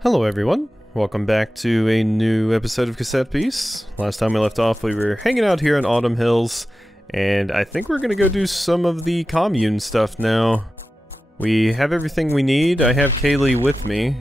Hello everyone, welcome back to a new episode of Cassette Beasts. Last time we left off we were hanging out here in Autumn Hills, and I think we're gonna go do some of the commune stuff now. We have everything we need, I have Kayleigh with me.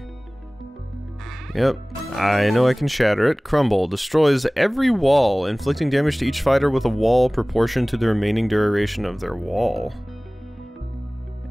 Yep, I know I can shatter it. Crumble destroys every wall, inflicting damage to each fighter with a wall proportioned to the remaining duration of their wall.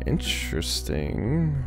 Interesting.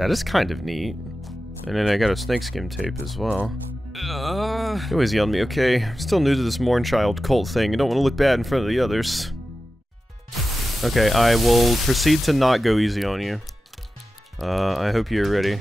That is kind of neat. And then I got a snakeskin tape as well. Uh. He always yelled me, okay, I'm still new to this Mournchild cult thing. I don't want to look bad in front of the others. Okay, I will proceed to not go easy on you. Uh, I hope you're ready.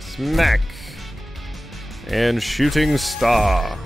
Smack! And shooting star.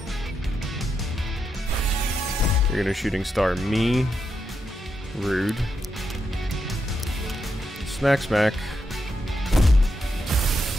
You're gonna shooting star me. Rude. Smack, smack.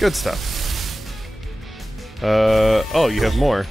Good stuff. Uh, oh, you have more.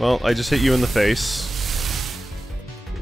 Well, I just hit you in the face.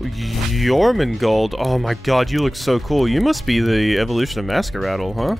Jormungand. Oh my god, you look so cool. You must be the evolution of Masqueraddle, huh?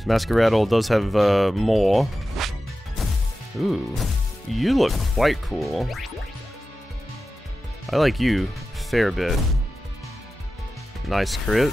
So Masqueraddle does have, uh, more. Ooh. You look quite cool. I like you fair bit. Nice crit.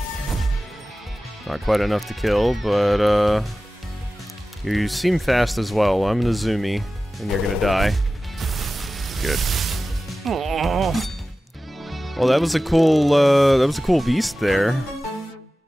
Not quite enough to kill, but uh, you seem fast as well. I'm gonna Zoomy, and you're gonna die. Good. Oh. Well, that was a cool. Uh, that was a cool beast there.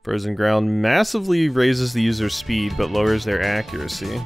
Frozen ground massively raises the user's speed, but lowers their accuracy.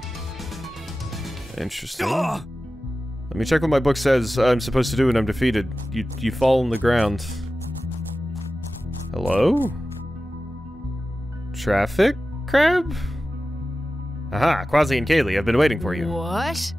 Interesting. Let me check what my book says I'm supposed to do when I'm defeated. You you fall on the ground. Hello? Traffic crab? Aha, Quasi and Kayleigh, I've been waiting for you. What?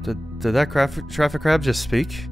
Did, did that traffic, traffic crab just speak?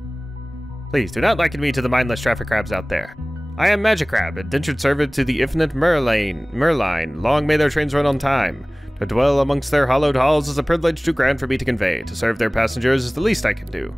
Please, do not liken me to the mindless traffic crabs out there. I am Magikrab, indentured servant to the infinite Merline. Merline. Long may their trains run on time. To dwell amongst their hallowed halls is a privilege too grand for me to convey. To serve their passengers is the least I can do.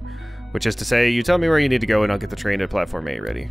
Which is to say, you tell me where you need to go and I'll get the train at platform A ready.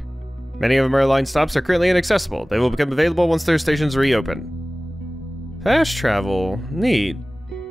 Many of the Merline stops are currently inaccessible. They will become available once their stations reopen. Fast travel. Neat.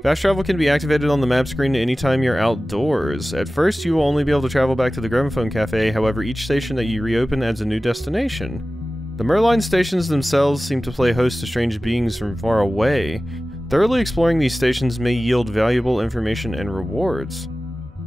Fast travel can be activated on the map screen anytime you're outdoors. At first, you will only be able to travel back to the Gramophone Cafe, however, each station that you reopen adds a new destination. The Merline stations themselves seem to play host to strange beings from far away. Thoroughly exploring these stations may yield valuable information and rewards.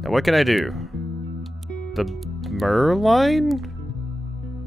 Now, what can I do? The Merline?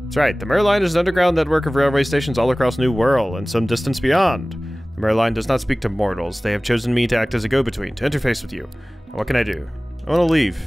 That's right, the Merline is an underground network of railway stations all across New World and some distance beyond. The Merline does not speak to mortals. They have chosen me to act as a go-between, to interface with you. Now, what can I do? I want to leave.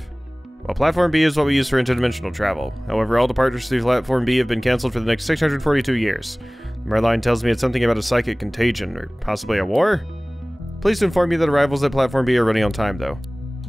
Well, Platform B is what we use for interdimensional travel. However, all departures through Platform B have been cancelled for the next 642 years. The Merline tells me it's something about a psychic contagion, or possibly a war? Please inform me that arrivals at Platform B are running on time, though.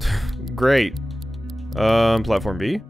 Great. Um, Platform B?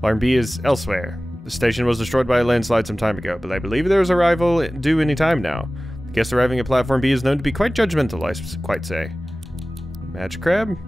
Platform B is elsewhere. The station was destroyed by a landslide some time ago, but I believe there is a rival due any time now. The guest arriving at Platform B is known to be quite judgmental, I quite say. Magikrab?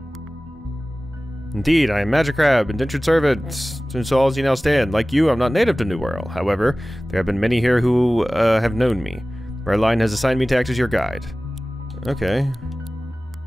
Indeed, I am Magikrab, indentured servant, since all as you now stand. Like you, I'm not native to New World. However, there have been many here who uh, have known me. Merline has assigned me to act as your guide. Okay.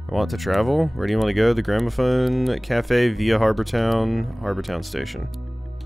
I want to travel. Where do you want to go? The Gramophone Cafe via Harbortown, Harbortown Station.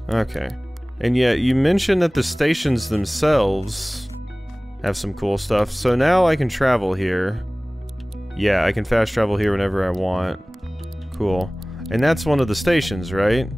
Okay. And yet, you mentioned that the stations themselves have some cool stuff. So now I can travel here. Yeah, I can fast travel here whenever I want. Cool. And that's one of the stations, right?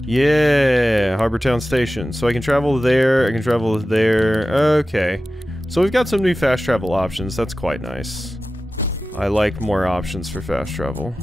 Yeah, Harbortown Station. So I can travel there, I can travel there. Okay. So we've got some new fast travel options. That's quite nice. I like more options for fast travel.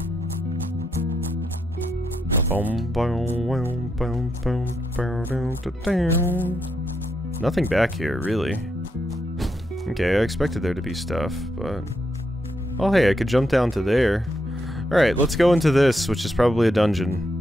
Nothing back here, really. Okay, I expected there to be stuff, but... Oh hey, I could jump down to there. Alright, let's go into this, which is probably a dungeon.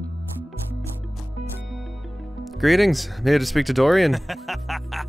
Greetings, I'm here to speak to Dorian.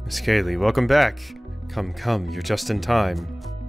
Miss Kayleigh, welcome back. Come, come, you're just in time.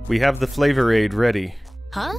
We have the flavor aid ready. Huh?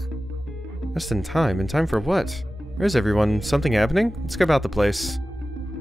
Just in time? In time for what? Where's everyone? Something happening? Let's scope out the place.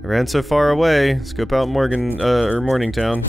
I ran so far away. Scope out Morgan, uh, or Morningtown.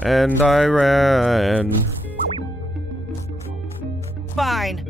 And I ran. fine.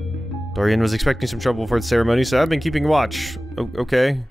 Dorian was expecting some trouble for the ceremony, so I've been keeping watch. O okay.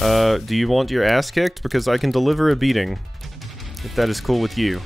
Uh, do you want your ass kicked? Because I can deliver a beating. If that is cool with you.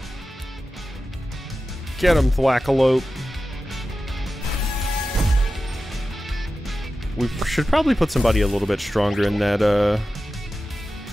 Get him, Thwackalope. We should probably put somebody a little bit stronger in that, uh,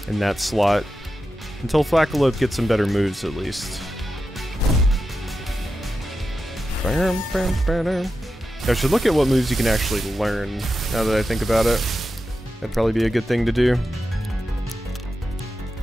in that slot. Until Thwackalope gets some better moves, at least. I should look at what moves you can actually learn, now that I think about it. That'd probably be a good thing to do.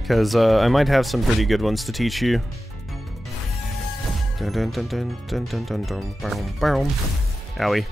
Because uh, I might have some pretty good ones to teach you. Dun dun dun. Owie.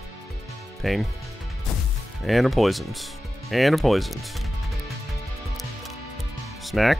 Pain. And a poisoned. And a poisoned. Smack.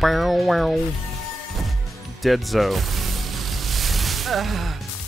Wow wow. Dead Zo.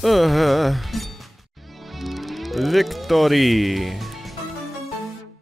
Uh, victory.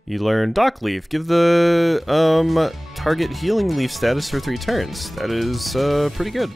You learn Dock Leaf. Give the um target healing leaf status for three turns. That is uh, pretty good.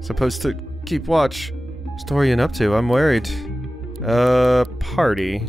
Supposed to keep watch. What's Dorian up to? I'm worried. Uh, party.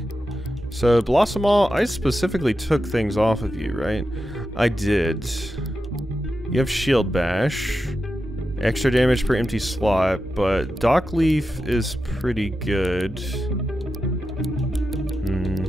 So Blossomaw, I specifically took things off of you, right? I did. You have Shield Bash. Extra damage per empty slot, but Dock Leaf is pretty good. Hmm.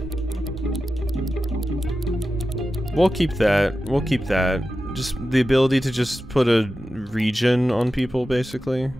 We'll keep that. We'll keep that. Just the ability to just put a region on people, basically.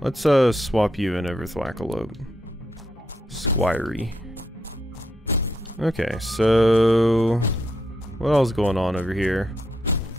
Let's uh swap you in over Thwackalope. Squirey. Okay, so... What else is going on over here?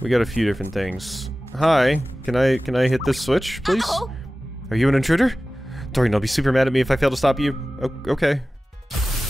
We got a few different things. Hi, can I can I hit this switch, please? Uh -oh. Are you an intruder? Dorian, will be super mad at me if I fail to stop you. O okay.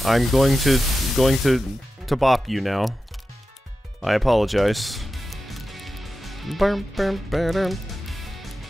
I'm going to going to to bop you now. I apologize.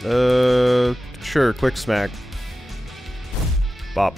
Uh, sure, quick smack. Bop.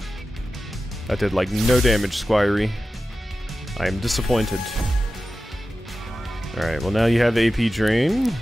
That did like no damage, Squirey. I am disappointed. Alright, well now you have AP Drain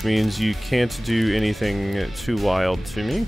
which means you can't do anything too wild to me.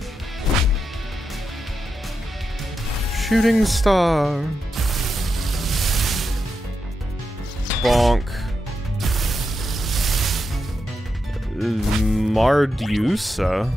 Shooting star. Bonk. Mardusa.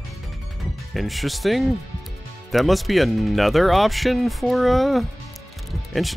Interesting. That must be another option for, uh...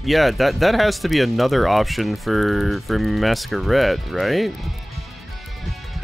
yeah, that, that has to be another option for, for Masquerade, right?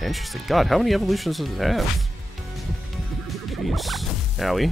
Interesting. God, how many evolutions does it have? Jeez. Owie.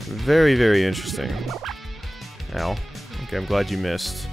Very, very interesting. Ow. Okay, I'm glad you missed.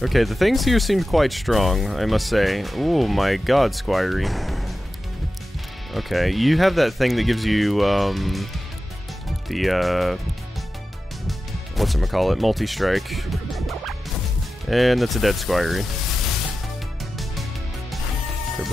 Okay, the things here seem quite strong, I must say. Oh my god, Squirey. Okay, you have that thing that gives you, um... The, uh... What's it gonna call it? Multi-strike. And that's a dead Squirey.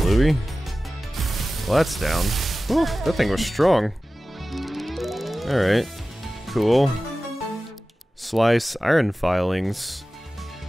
Bluey. Well, that's down. Ooh, that thing was strong. Alright. Cool. Slice iron filings.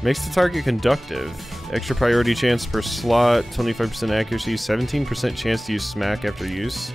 Makes the target conductive. Extra priority chance per slot, 25% accuracy, 17% chance to use smack after use.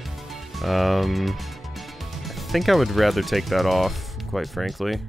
Um, I think I would rather take that off, quite frankly.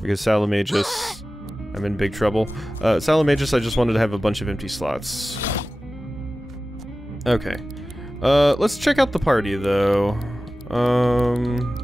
Because Salamagus I'm in big trouble. Uh, Salamagus, I just wanted to have a bunch of empty slots. Okay. Uh, let's check out the party, though. Um...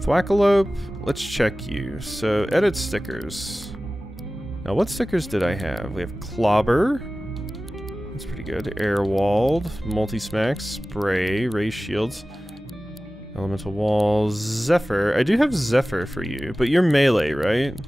Thwackalope, let's check you. So, edit stickers. Now, what stickers did I have? We have Clobber. That's pretty good. Airwalled, Multi-Smack, Spray, Ray Shields. Elemental Walls, Zephyr. I do have Zephyr for you, but you're melee, right?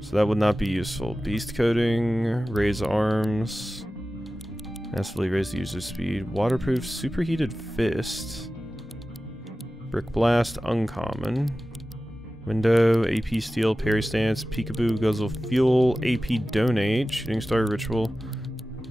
So that would not be useful. Beast coating, raise arms, massively raise the user speed, waterproof, superheated fist, brick blast, uncommon, window, AP steel, parry stance, peekaboo, guzzle fuel, AP donate, shooting star ritual,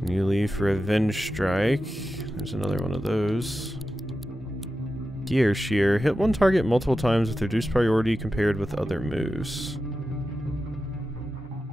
new leaf, revenge strike. There's another one of those. Gear shear, hit one target multiple times with reduced priority compared with other moves.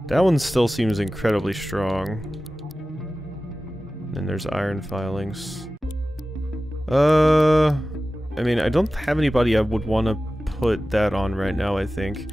That one still seems incredibly strong. And there's iron filings. Uh, I mean, I don't have anybody I would want to put that on right now, I think.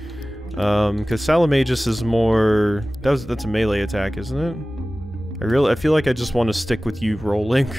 Um, because Salamagus is more... That was, that's a melee attack, isn't it? I really, I feel like I just want to stick with you rolling.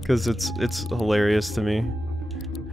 Because it's, it's hilarious to me.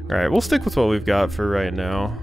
Alright, we'll stick with what we've got for right now.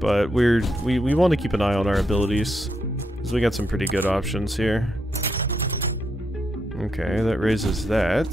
But we're, we, we want to keep an eye on our abilities. Because we got some pretty good options here. Okay, that raises that.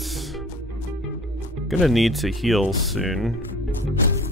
Gonna need to heal soon.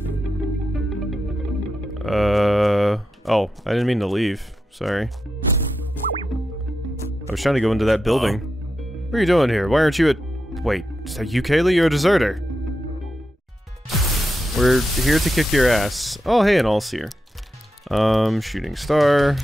Uh... Oh, I didn't mean to leave. Sorry. I was trying to go into that building. What are you doing here? Why aren't you at... Wait, is that you, Kayleigh? You're a deserter. We're here to kick your ass. Oh, hey, an All-Seer. Um, Shooting Star.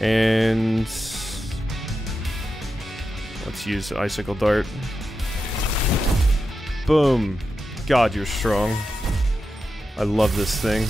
And... Let's use Icicle Dart. Boom. God, you're strong. I love this thing.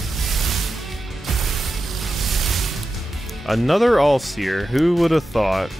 Another All-Seer. Who would have thought?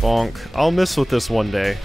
Bonk. I'll miss with this one day.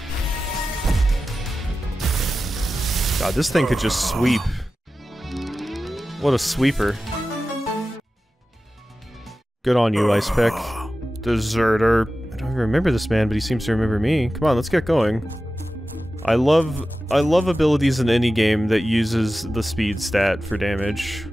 God, this thing could just sweep. What a sweeper. Good on you, Ice Pick. Deserter. I don't even remember this man, but he seems to remember me. Come on, let's get going. I love I love abilities in any game that uses the speed stat for damage.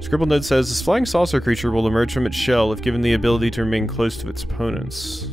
Scribble Note says, this flying saucer creature will emerge from its shell if given the ability to remain close to its opponents.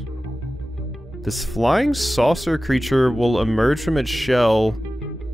This flying saucer creature will emerge from its shell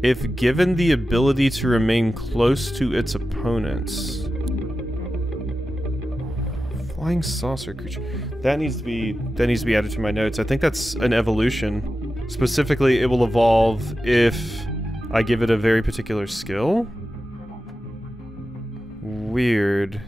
if given the ability to remain close to its opponents. Flying saucer creature. That needs to be that needs to be added to my notes. I think that's an evolution. Specifically, it will evolve if I give it a very particular skill. Weird.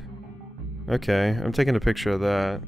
Okay, I'm taking a picture of that.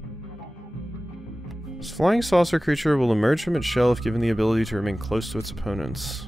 This flying saucer creature will emerge from its shell if given the ability to remain close to its opponents.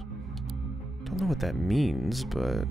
Don't know what that means, but...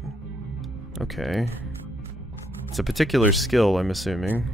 Okay. It's a particular skill, I'm assuming.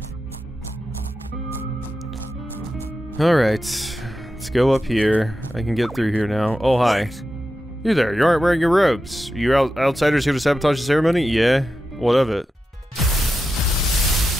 Alright. Let's go up here. I can get through here now. Oh, hi. You there, you aren't wearing your robes. You out outsiders here to sabotage the ceremony? Yeah. What of it?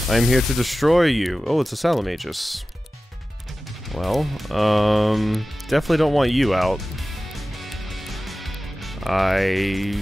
I am here to destroy you. Oh, it's a Salamagus. Well, um, definitely don't want you out. I...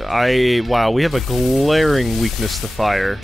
I... Wow, we have a glaring weakness to fire.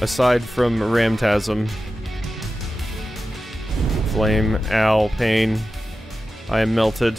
Aside from Ramtasm. Flame, owl, pain. I am melted.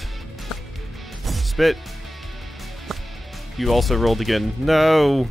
Spit. You also rolled again. No!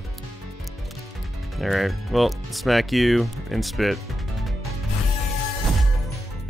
Alright, well, smack you and spit.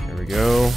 There we go.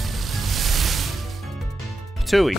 Tui.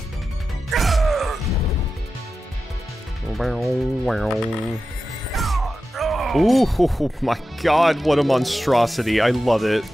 Ooh, my god, what a monstrosity. I love it.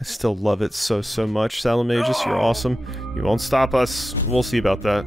I still love it so, so much. Salamagus, you're awesome. You won't stop us. We'll see about that.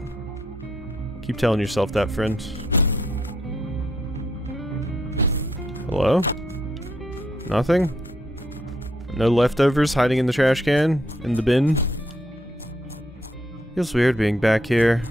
Keep telling yourself that, friend. Hello? Nothing? No leftovers hiding in the trash can? In the bin? Feels weird being back here.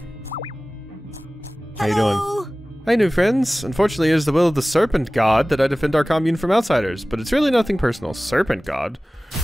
How you doing? Hi, new friends. Unfortunately, it is the will of the Serpent God that I defend our commune from outsiders, but it's really nothing personal. Serpent God?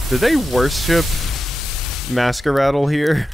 Do they worship Masqueraddle here?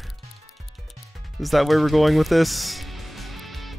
Is that where we're going with this?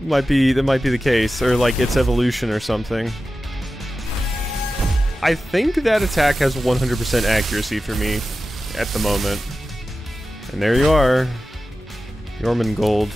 Might be, that might be the case, or like its evolution or something. I think that attack has 100% accuracy for me at the moment. And there you are. Jormungand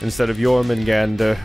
instead of Jormungandr. Uh,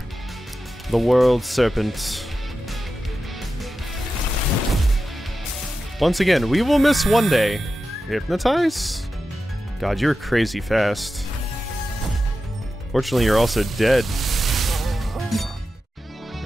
the World Serpent. Once again, we will miss one day. Hypnotize? God, you're crazy fast. Fortunately, you're also dead.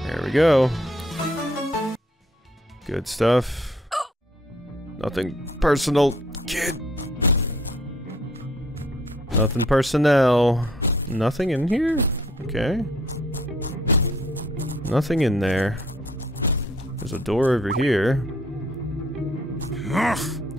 There we go. Good stuff. Nothing personal, kid. Nothing personnel. Nothing in here? Okay. Nothing in there. There's a door over here.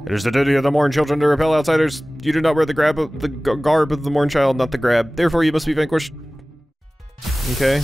It is the duty of the Morn children to repel outsiders. You do not wear the grab of the garb of the Morn child, not the grab. Therefore, you must be vanquished. Okay.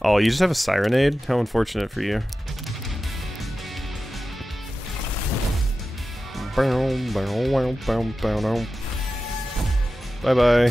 Oh, you just have a Sirenade? How unfortunate for you. Bye-bye.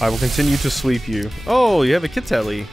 I will continue to sweep you. Oh, you have a Kitelli.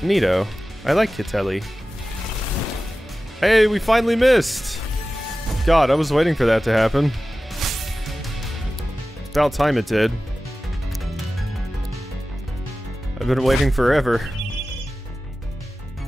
Neato. I like Kitelli. Hey, we finally missed! God, I was waiting for that to happen. About time it did. I've been waiting forever.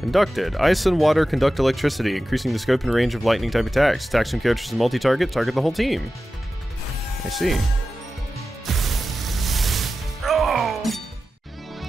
Conducted. Ice and water conduct electricity, increasing the scope and range of lightning type attacks. Attacks from characters in multi-target, target the whole team. I see.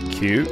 Cute.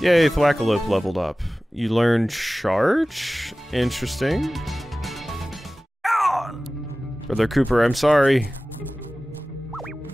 Yay, Thwackalope leveled up. You learn Charge? Interesting. Brother Cooper, I'm sorry.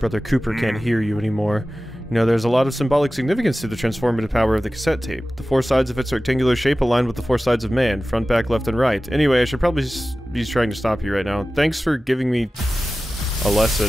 Brother Cooper can't mm. hear you anymore. You know, there's a lot of symbolic significance to the transformative power of the cassette tape. The four sides of its rectangular shape align with the four sides of man, front, back, left, and right. Anyway, I should probably be trying to stop you right now. Thanks for giving me a lesson.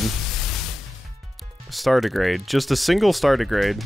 Star degrade. Just a single star degrade.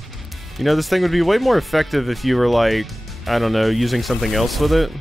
You know, this thing would be way more effective if you were like, I don't know, using something else with it.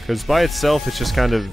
Because by itself, it's just kind of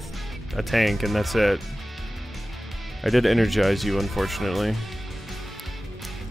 a tank, and that's it. I did energize you, unfortunately.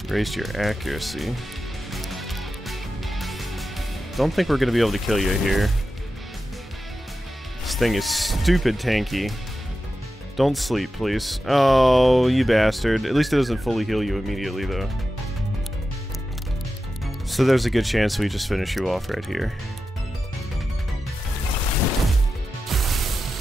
Raised your accuracy. Don't think we're going to be able to kill you here. This thing is stupid tanky. Don't sleep, please. Oh, you bastard. At least it doesn't fully heal you immediately, though. So there's a good chance we just finish you off right here.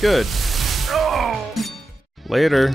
Good. Later.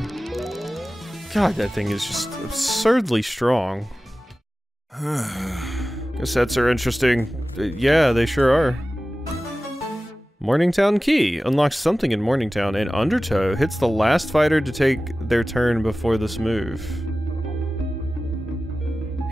God, that thing is just absurdly strong. Cassettes are interesting. Yeah, they sure are. Morningtown Key unlocks something in Morningtown, and Undertow hits the last fighter to take their turn before this move.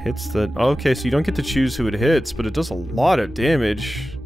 Hits the... Okay, so you don't get to choose who it hits, but it does a lot of damage.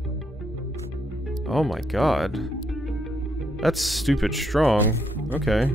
Oh my god. That's stupid strong. Okay.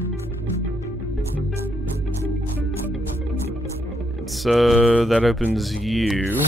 So that opens you.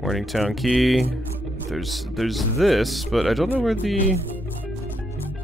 Morningtown key. There's there's this, but I don't know where the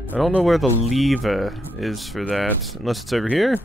I don't know where the lever is for that. Unless it's over here?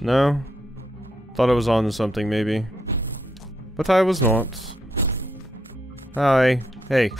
No? Thought I was on to something, maybe. But I was not. Hi. Hey.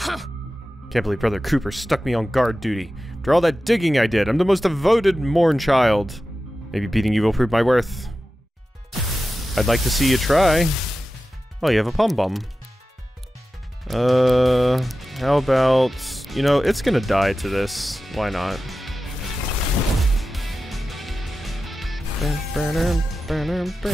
Can't believe Brother Cooper stuck me on guard duty. After all that digging I did, I'm the most devoted Morn child. Maybe beating you will prove my worth. I'd like to see you try. Oh, you have a Pombomb. Uh, how about... You know, it's gonna die to this. Why not?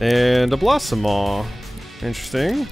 And a Blossomaw. Interesting.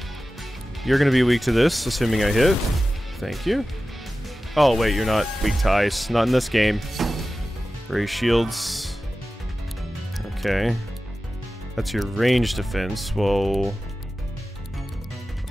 You're gonna be weak to this, assuming I hit. Thank you. Oh, wait, you're not weak to ice. Not in this game. Ray shields. Okay. That's your range defense. Well...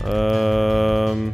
Um...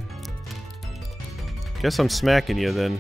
Guess I'm smacking you then.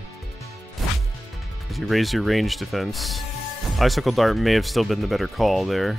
As you raise your range defense. Icicle Dart may have still been the better call there.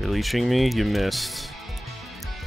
You're leeching me? You missed.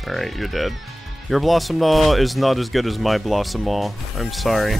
Alright, you're dead. Your Blossom Blossomaw is not as good as my Blossomaw. I'm sorry.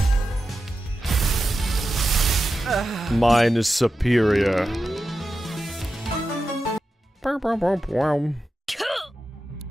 Mine is superior.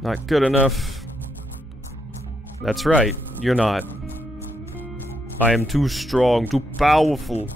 Not good enough. That's right, you're not. I am too strong, too powerful.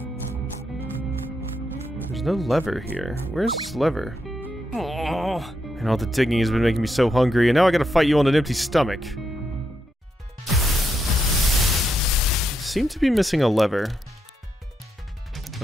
There's no lever here. Where's this lever? And all the digging has been making me so hungry, and now I gotta fight you on an empty stomach. Seem to be missing a lever.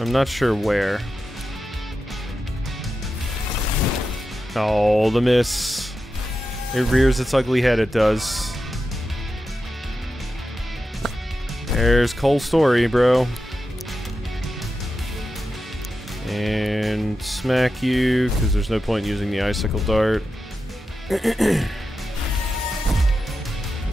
I'm not sure where. Oh, the miss. It rears its ugly head, it does. There's Cole Story, bro. And smack you, because there's no point in using the icicle dart.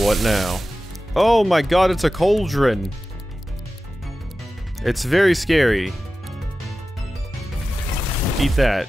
what now? Oh my god, it's a cauldron! It's very scary. Eat that.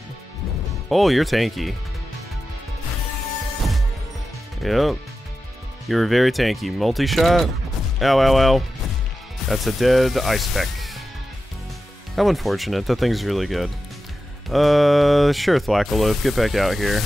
Oh, you're tanky. Yep. You were very tanky. Multi-shot? Ow, ow, ow. That's a dead ice peck. How unfortunate. That thing's really good. Uh, sure, Thwackalope. Get back out here.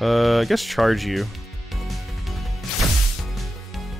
Uh, I guess charge you.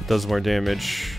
Does more damage.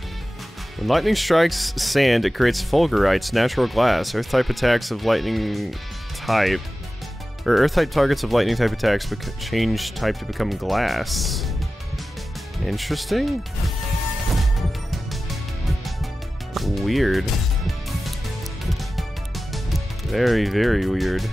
When lightning strikes sand, it creates fulgurites, natural glass. Earth-type attacks of lightning type or Earth-type targets of lightning-type attacks change type to become glass. Interesting. Weird. Very, very weird.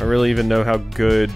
I really even know how good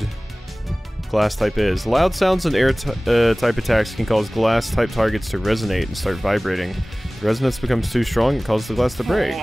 glass type is. Loud sounds and air uh, type attacks can cause glass type targets to resonate and start vibrating. If resonance becomes too strong, it causes the glass to break.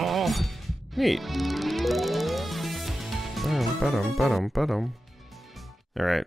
Neat. Alright.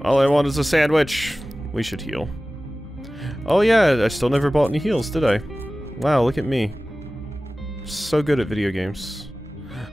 All I want is a sandwich. We should heal. Oh yeah, I still never bought any heals, did I? Wow, look at me. So good at video games.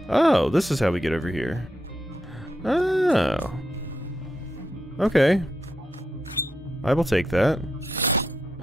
Oh, this is how we get over here. Oh. Okay. I will take that.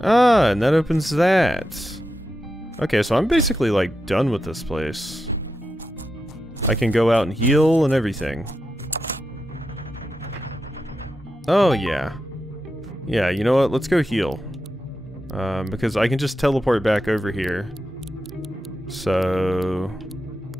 Ah, and that opens that. Okay, so I'm basically, like, done with this place. I can go out and heal and everything. Oh, yeah. Yeah, you know what? Let's go heal. Um, because I can just teleport back over here. So...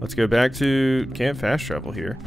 Let's go back to... Can't fast travel here.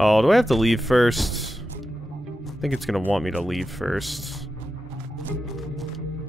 Oh, do I have to leave first? I think it's gonna want me to leave first.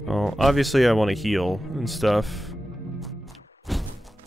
Well, obviously I want to heal and stuff.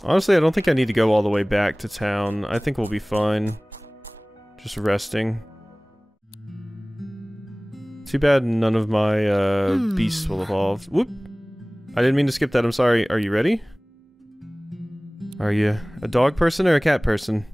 Honestly, I don't think I need to go all the way back to town. I think we'll be fine. Just resting. Too bad none of my uh, hmm. beasts will evolve. Whoop! I didn't mean to skip that, I'm sorry. Are you ready? Are you a dog person or a cat person?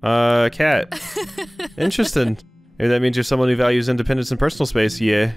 Uh, cat. Interesting. Maybe that means you're someone who values independence and personal space, yeah.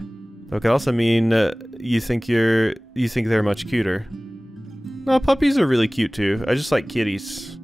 That could also mean uh, you think you're you think they're much cuter. No, puppies are really cute too. I just like kitties.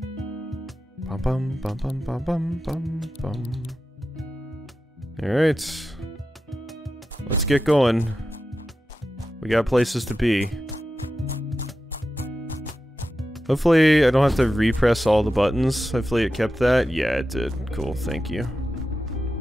Bum bum bum bum bum bum bum bum. Alright. Let's get going. We got places to be. Hopefully I don't have to repress all the buttons. Hopefully it kept that. Yeah, it did. Cool, thank you.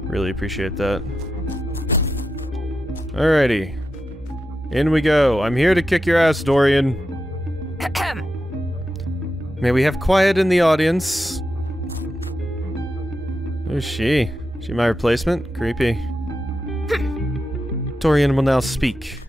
Really appreciate that. Alrighty. In we go. I'm here to kick your ass, Dorian. May we have quiet in the audience? Who's she? She my replacement? Creepy. Dorian will now speak.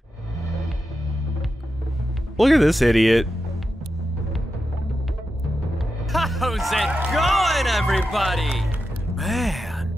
Look at this idiot. Everybody? Man.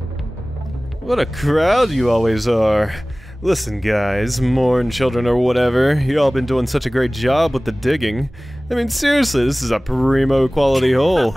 What a crowd you always are. Listen guys, Morn children or whatever, you all been doing such a great job with the digging. I mean seriously, this is a primo quality hole.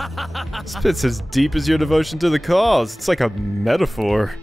this pit's as deep as your devotion to the cause, it's like a metaphor.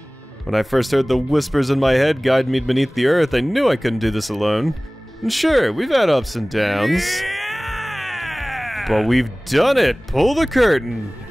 When I first heard the whispers in my head guide me beneath the earth, I knew I couldn't do this alone. And sure, we've had ups and downs. Yeah! But we've done it! Pull the curtain!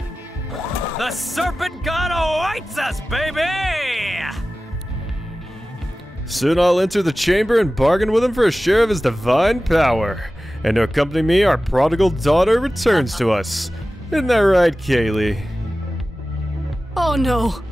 The Serpent God awaits us, baby! Soon I'll enter the chamber and bargain with him for a share of his divine power. And to accompany me, our prodigal daughter returns to us. Isn't that right, Kayleigh? Oh no.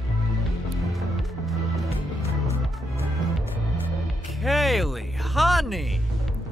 Kayleigh, honey.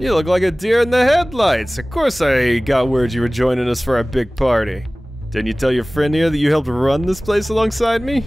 You look like a deer in the headlights. Of course I got word you were joining us for our big party. Didn't you tell your friend here that you helped run this place alongside me?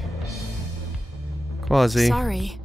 Quasi. Sorry.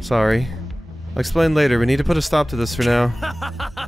Sorry. I'll explain later. We need to put a stop to this for now.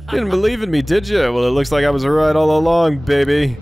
Didn't believe in me, did you? Well, it looks like I was right all along, baby.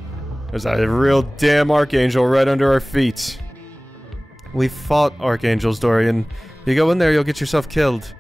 There's a real damn archangel right under our feet. We fought archangels, Dorian. You go in there, you'll get yourself killed.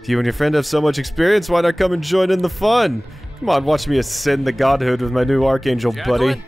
If you and your friend have so much experience, why not come and join in the fun? Come on, watch me ascend the godhood with my new archangel buddy.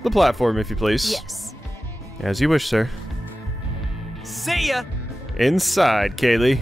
Jacqueline? The platform, if you please. Yes. As you wish, sir. See ya! Inside, Kayleigh.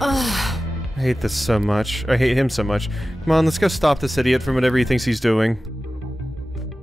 Ugh. I hate this so much. I hate him so much. Come on, let's go stop this idiot from whatever he thinks he's doing.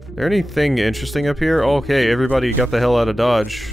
Is There anything interesting up here? Okay, everybody got the hell out of Dodge.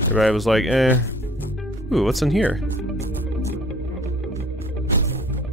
Everybody was like, eh. Ooh, what's in here?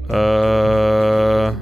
Uh...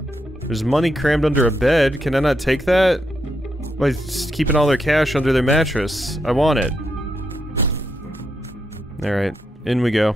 There's money crammed under a bed. Can I not take that? By keeping all their cash under their mattress. I want it. Alright, in we go.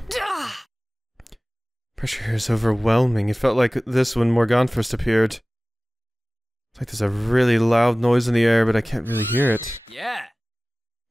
Pressure here is overwhelming. It felt like this when Morgante first appeared. It's like there's a really loud noise in the air, but I can't really hear it. Yeah!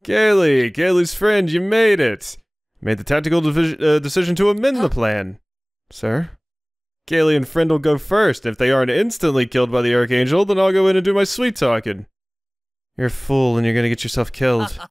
Kayleigh! Kayleigh's friend, you made it! Made the tactical uh, decision to amend the plan. Sir? Kayleigh and friend will go first. If they aren't instantly killed by the Archangel, then I'll go in and do my sweet talking. You're a fool and you're gonna get yourself killed. Uh-uh.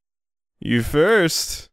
you first.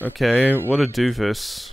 Okay, what a doofus.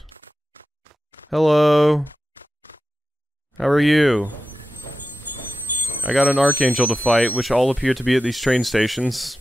Hello. How are you? I got an Archangel to fight, which all appear to be at these train stations.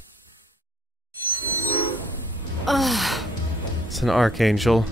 It's an Archangel.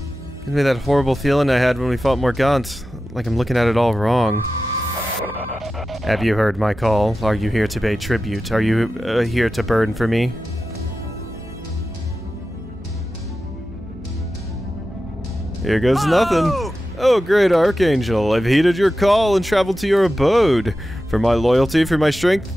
Gives me that horrible feeling I had when we fought Morgante. Like I'm looking at it all wrong. Have you heard my call? Are you here to pay tribute? Are you uh, here to burn for me? Here goes nothing. Oh, great Archangel, I've heeded your call and traveled to your abode. For my loyalty, for my strength.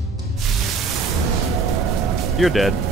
You're dead.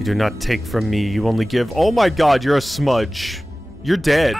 You do not take from me, you only give. Oh my god, you're a smudge. You're dead.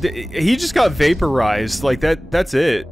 D- he just got vaporized. Like, that. that's it.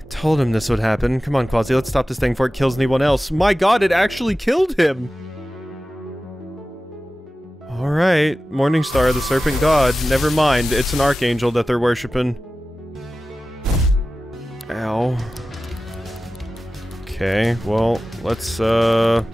I told him this would happen. Come on, Quasi, let's stop this thing before it kills anyone else. My god, it actually killed him! Alright, Mourningstar, the Serpent God. Never mind, it's an Archangel that they're worshipping. Ow. Okay, well, let's, uh...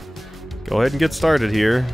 Go ahead and get started here.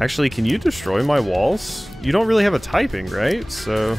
Actually, can you destroy my walls? You don't really have a typing, right? So...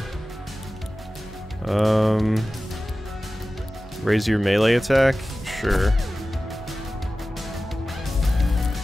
Um... Raise your melee attack? Sure.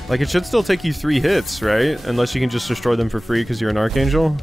Like, it should still take you three hits, right? Unless you can just destroy them for free because you're an Archangel.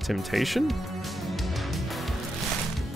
Temptation?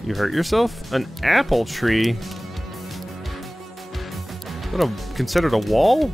You hurt yourself? An apple tree? Is that a, considered a wall?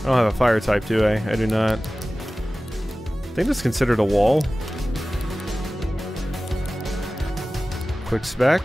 I don't have a fire type, do I? I do not. I think that's considered a wall. Quick spec.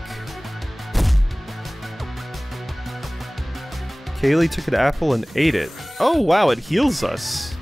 Kayleigh took an apple and ate it. Oh, wow, it heals us.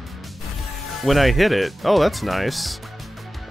When I hit it. Oh, that's nice.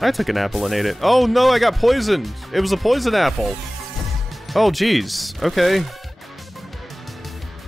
I took an apple and ate it. Oh, no, I got poisoned. It was a poison apple. Oh, jeez. Okay.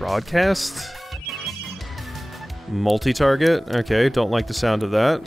Broadcast? Multi-target? Okay, don't like the sound of that.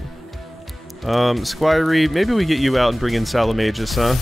Um, Squirey, maybe we get you out and bring in Salamagus, huh?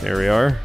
There we are.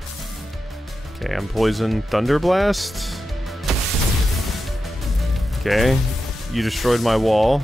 Okay, I'm poison Thunderblast. Okay, you destroyed my wall.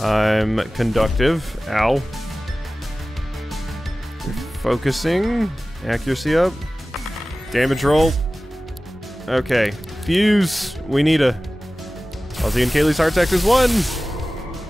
I'm conductive. Ow. Focusing. Accuracy up. Damage roll. Okay. Fuse. We need a... Ozzy and Kayleigh's heart attack is one.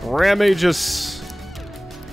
Ramagus.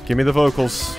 Give me the vocals.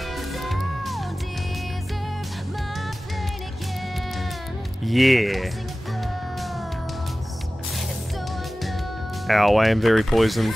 Yeah. Ow, I am very poisoned.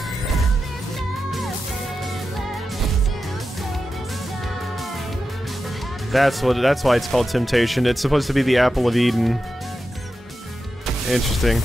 That's what that's why it's called temptation. It's supposed to be the apple of Eden. Interesting.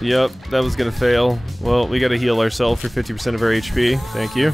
Yep, that was gonna fail. Well, we gotta heal ourselves for 50% of our HP. Thank you.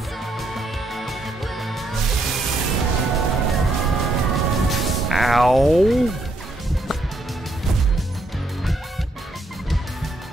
Ow!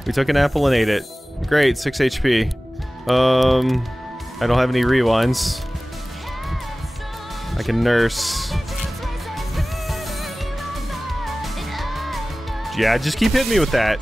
We took an apple and ate it. Great, 6 HP. Um, I don't have any rewinds. I can nurse. Yeah, just keep hitting me with that.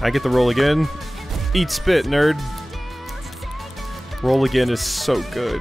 I get the roll again. Eat spit, nerd. Roll again is so good.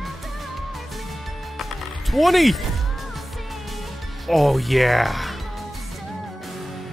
20! Oh, yeah.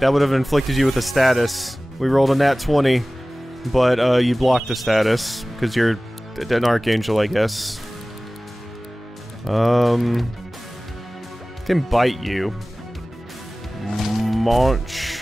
That would have inflicted you with a status. We rolled a nat 20, but uh, you blocked the status because you're an archangel, I guess. Um, can bite you. Launch.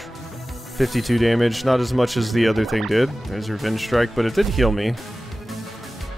52 damage, not as much as the other thing did, as Revenge Strike, but it did heal me.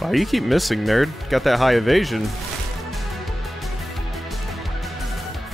Wow, you keep missing, nerd. Got that high evasion.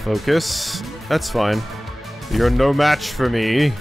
Focus. That's fine. You're no match for me.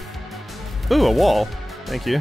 Ooh, a wall. Thank you.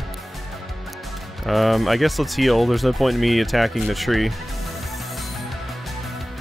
Um, I guess let's heal. There's no point in me attacking the tree.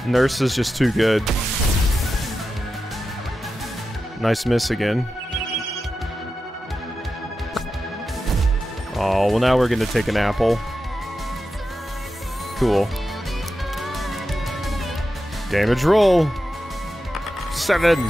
Nurse is just too good. Nice miss again. Oh, well now we're gonna take an apple. Cool. Damage roll. Seven.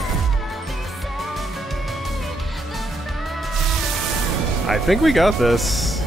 I think we got this.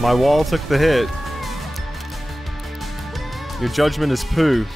My wall took the hit. Your judgment is poo.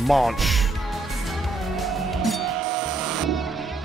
Munch.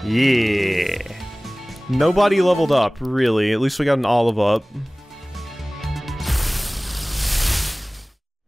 Yeah. Nobody leveled up, really. At least we got an olive up.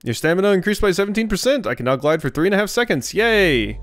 Your stamina increased by 17%. I can now glide for three and a half seconds. Yay!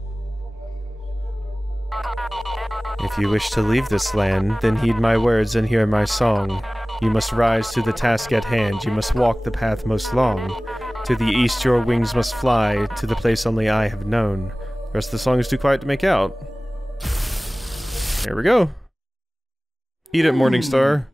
You wish to leave this land, then heed my words and hear my song. You must rise to the task at hand. You must walk the path most long. To the east your wings must fly, to the place only I have known. The rest of the song is too quiet to make out. There we go. Eat it, Mourningstar.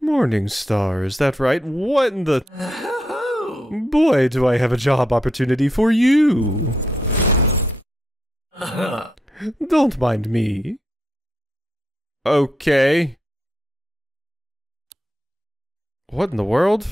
Hmm. Mourningstar, is that right? What in the... Boy, do I have a job opportunity for you. Don't mind me. Okay. What in the world?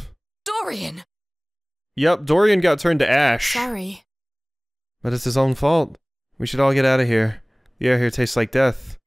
Dorian! Yep, Dorian got turned to ash. Sorry. But it's his own fault. We should all get out of here. The air here tastes like death.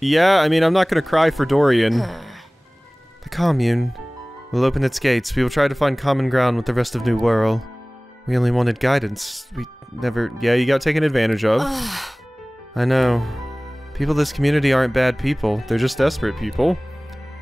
Yeah, I mean, I'm not gonna cry for Dorian. the commune will open its gates. We will try to find common ground with the rest of New World. We only wanted guidance. We never... Yeah, you got taken advantage of. I know. People in this community aren't bad people. They're just desperate people.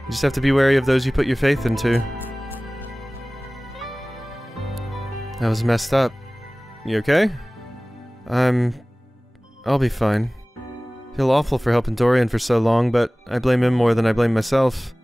You just have to be wary of those you put your faith into. That was messed up. You okay? I'm... I'll be fine. Feel awful for helping Dorian for so long, but I blame him more than I blame myself.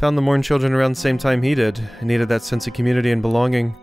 Found the Morn children around the same time he did. I needed that sense of community and belonging.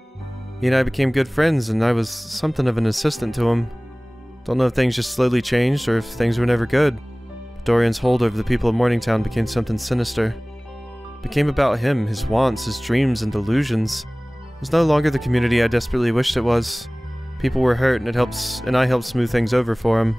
He and I became good friends, and I was something of an assistant to him. Don't know if things just slowly changed, or if things were never good. Dorian's hold over the people of Morningtown became something sinister. It became about him, his wants, his dreams, and delusions. It was no longer the community I desperately wished it was. People were hurt, and it helps, and I helped smooth things over for him.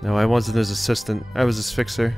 No, I wasn't his assistant. I was his fixer.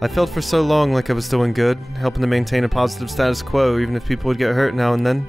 I felt for so long like I was doing good, helping to maintain a positive status quo even if people would get hurt now and then.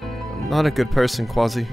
I'm not a good person, Quasi.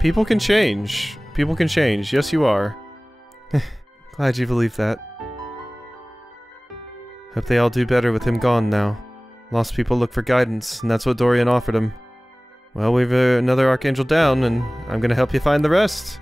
People can change. People can change. Yes, you are. Glad you believe that. Hope they all do better with him gone now. Lost people look for guidance, and that's what Dorian offered him. Well, we've uh, another Archangel down, and I'm gonna help you find the rest.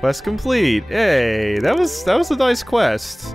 Quest complete. Hey, that was that was a nice quest.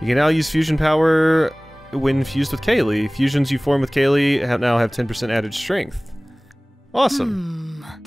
You can now use fusion power when fused with Kayleigh. Fusions you form with Kayleigh have now have 10% added strength. Awesome. Hmm.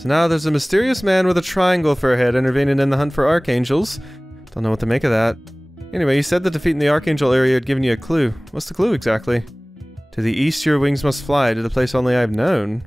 So now there's a mysterious man with a triangle for a head intervening in the hunt for archangels. Don't know what to make of that. Anyway, you said that defeating the archangel area had given you a clue. What's the clue exactly? To the east your wings must fly, to the place only I've known.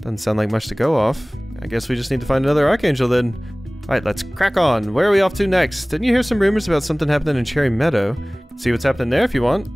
Doesn't sound like much to go off. I guess we just need to find another archangel then. Alright, let's crack on. Where are we off to next? Didn't you hear some rumors about something happening in Cherry Meadow? See what's happening there if you want.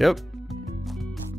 Yep.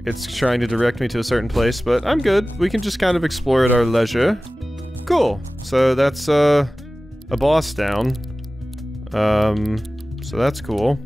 It's trying to direct me to a certain place, but I'm good. We can just kind of explore at our leisure. Cool. So that's, uh, a boss down. Um, so that's cool.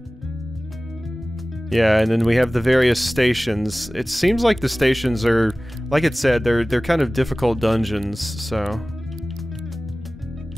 Yeah, and then we have the various stations. It seems like the stations are, like it said, they're they're kind of difficult dungeons, so...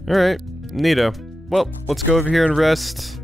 Alright, neato. Well, let's go over here and rest.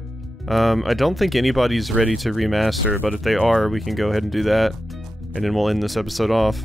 Um, I don't think anybody's ready to remaster, but if they are, we can go ahead and do that. And then we'll end this episode off.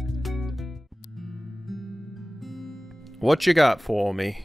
What you got for me?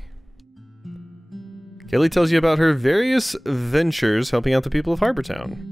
Kelly tells you about her various ventures helping out the people of Harbortown.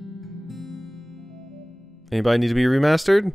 Anybody need to be remastered?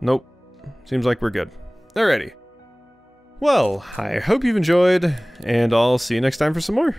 Nope. Seems like we're good. Alrighty. Well, I hope you've enjoyed, and I'll see you next time for some more.